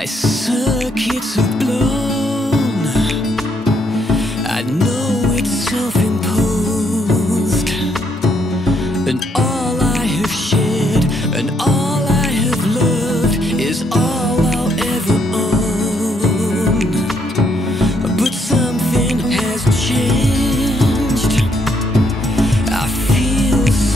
nice circuits of blood.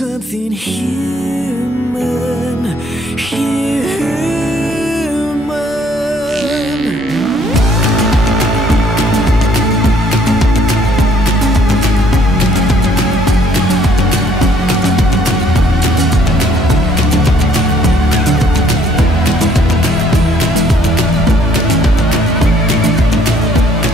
something human.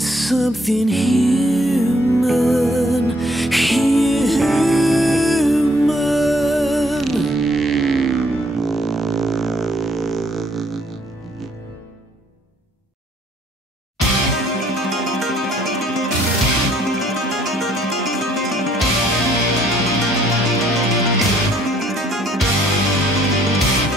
something here.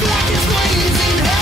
black is blazing.